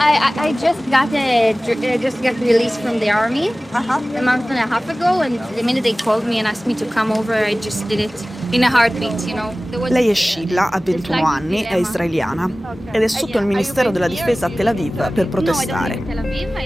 I, I, I just got a, I just got released from the army Uh-huh. a month and a half ago, and the minute they called me and asked me to come over, I just did it in a heartbeat. You know. Lei è Sheila, ha 21 anni, è israeliana ed è sotto il Ministero della Difesa a Tel Aviv per protestare.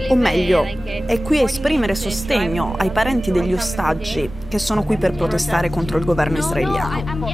O meglio, è qui a esprimere sostegno ai parenti degli ostaggi che sono qui per protestare contro il governo israeliano.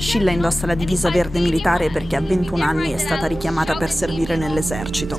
Sheila indossa la divisa verde militare perché a 21 anni è stata richiamata per servire nell'esercito.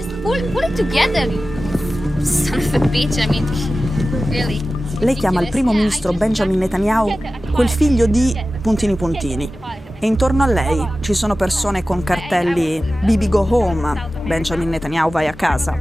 Lei chiama il primo ministro Benjamin Netanyahu quel figlio di puntini puntini. E intorno a lei ci sono persone con cartelli Bibi go home, Benjamin Netanyahu vai a casa.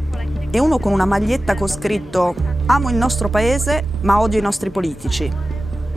E uno con una maglietta con scritto Amo il nostro paese ma odio i nostri politici.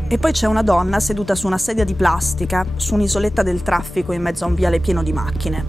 E poi c'è una donna seduta su una sedia di plastica su un'isoletta del traffico in mezzo a un viale pieno di macchine.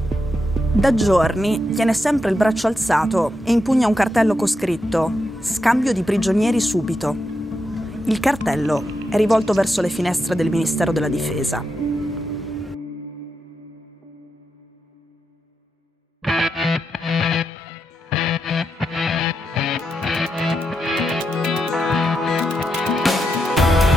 Da giorni tiene sempre il braccio alzato e impugna un cartello con scritto Scambio di prigionieri subito. Il cartello è rivolto verso le finestre del Ministero della Difesa.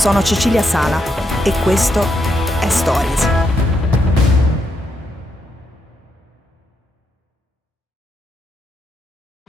Sono Cecilia Sala e questo è Stories.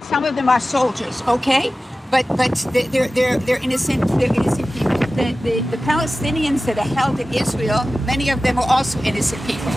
Some of them are soldiers, okay? But but they- they're they're they're innocent. They're innocent people. The, the the Palestinians that are held in Israel, many of them are also innocent people.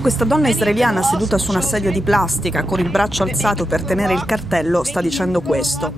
Questa donna israeliana seduta su una sedia di plastica con il braccio alzato per tenere il cartello sta dicendo questo.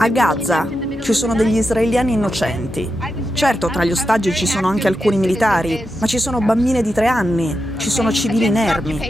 A Gaza ci sono degli israeliani innocenti. Certo, tra gli ostaggi ci sono anche alcuni militari, ma ci sono bambine di tre anni, ci sono civili inermi.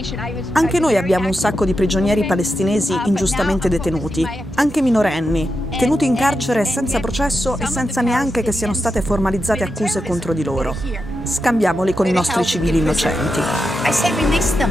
Anche noi abbiamo un sacco di prigionieri palestinesi ingiustamente detenuti, anche minorenni, tenuti in carcere senza processo e senza neanche che siano state formalizzate accuse contro di loro. Scambiamoli con i nostri civili innocenti. I said release them.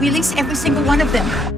Release every single one of them.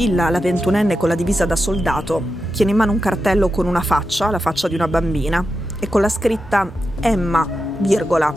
Scilla, la ventunenne con la divisa da soldato, tiene in mano un cartello con una faccia, la faccia di una bambina, e con la scritta Emma, virgola,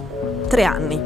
tre anni.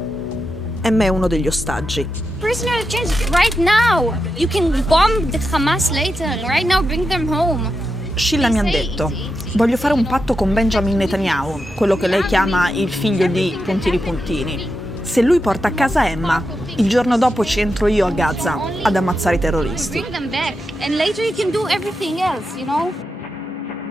Emma è uno degli ostaggi. Prisoner exchange right now. You can bomb the Hamas later. Right now, bring them home. Scilla mi ha detto, voglio fare un patto con Benjamin Netanyahu, quello che lei chiama il figlio di puntini puntini. Se lui porta a casa Emma, il giorno dopo ci entro io a Gaza ad ammazzare i terroristi.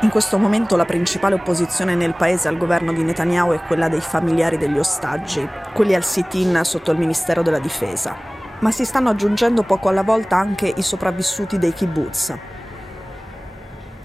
In questo momento la principale opposizione nel paese al governo di Netanyahu è quella dei familiari degli ostaggi, quelli al sit-in sotto il Ministero della Difesa. Ma si stanno aggiungendo poco alla volta anche i sopravvissuti dei kibbutz.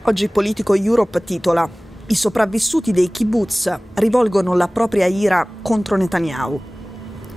Oggi Politico Europe titola I sopravvissuti dei kibbutz rivolgono la propria ira contro Netanyahu.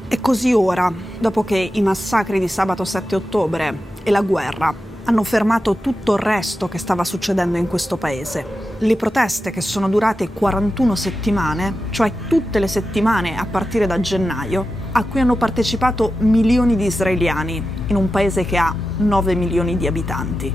E così ora, dopo che i massacri di sabato 7 ottobre e la guerra hanno fermato tutto il resto che stava succedendo in questo paese. Le proteste che sono durate 41 settimane, cioè tutte le settimane a partire da gennaio, a cui hanno partecipato milioni di israeliani in un paese che ha 9 milioni di abitanti.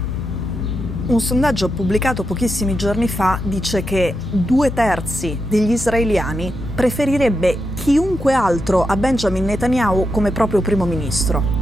Un sondaggio pubblicato pochissimi giorni fa dice che due terzi degli israeliani preferirebbe chiunque altro a Benjamin Netanyahu come proprio primo ministro.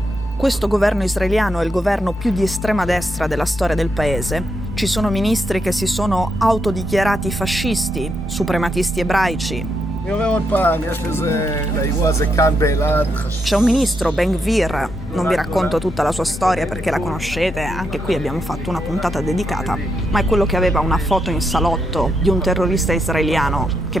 Questo governo israeliano è il governo più di estrema destra della storia del paese. Ci sono ministri che si sono autodichiarati fascisti, suprematisti ebraici. אני אומר עוד פעם, יש לזה, לאירוע הזה כאן באלעד חשוב. C'è un ministro, Ben Gvir, non vi racconto tutta la sua storia perché la conoscete, anche qui abbiamo fatto una puntata dedicata, ma è quello che aveva una foto in salotto di un terrorista israeliano che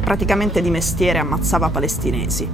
praticamente di mestiere ammazzava palestinesi.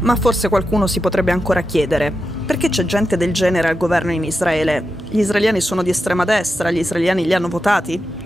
Ma forse qualcuno si potrebbe ancora chiedere, perché c'è gente del genere al governo in Israele? Gli israeliani sono di estrema destra, gli israeliani li hanno votati?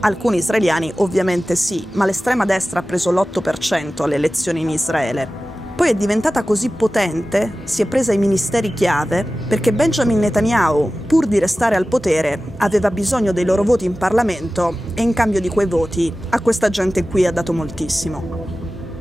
Alcuni israeliani ovviamente sì, ma l'estrema destra ha preso l'8% alle elezioni in Israele. Poi è diventata così potente, si è presa i ministeri chiave, perché Benjamin Netanyahu, pur di restare al potere, aveva bisogno dei loro voti in Parlamento e in cambio di quei voti a questa gente qui ha dato moltissimo.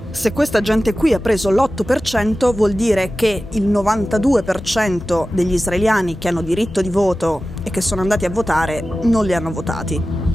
Se questa gente qui ha preso l'8% vuol dire che il 92% degli israeliani che hanno diritto di voto e che sono andati a votare non li hanno votati.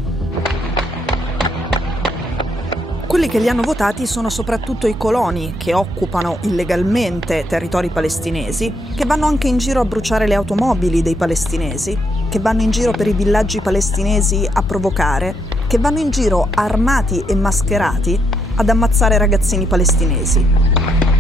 Quelli che li hanno votati sono soprattutto i coloni che occupano illegalmente territori palestinesi, che vanno anche in giro a bruciare le automobili dei palestinesi, che vanno in giro per i villaggi palestinesi a provocare, che vanno in giro armati e mascherati ad ammazzare ragazzini palestinesi.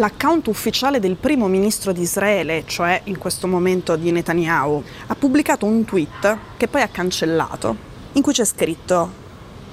L'account ufficiale del primo ministro di Israele, cioè in questo momento di Netanyahu, ha pubblicato un tweet che poi ha cancellato, in cui c'è scritto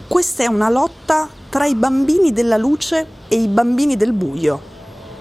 questa è una lotta tra i bambini della luce e i bambini del buio.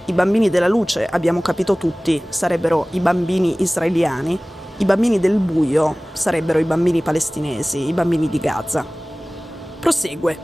I bambini della luce, abbiamo capito tutti, sarebbero i bambini israeliani, i bambini del buio sarebbero i bambini palestinesi, i bambini di Gaza. Prosegue.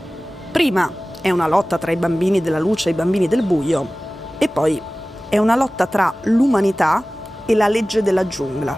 Prima è una lotta tra i bambini della luce e i bambini del buio, e poi è una lotta tra l'umanità e la legge della giungla.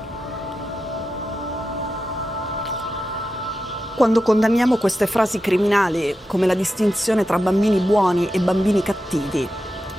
Quando condanniamo queste frasi criminali come la distinzione tra bambini buoni e bambini cattivi,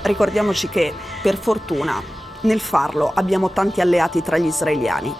ricordiamoci che, per fortuna, nel farlo abbiamo tanti alleati tra gli israeliani.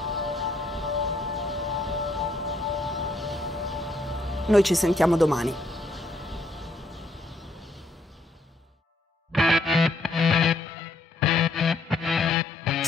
Noi ci sentiamo domani.